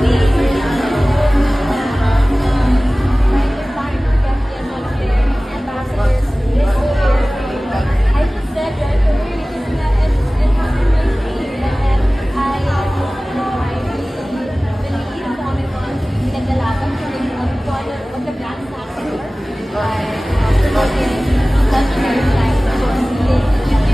什？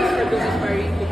Mr. Gooseberry.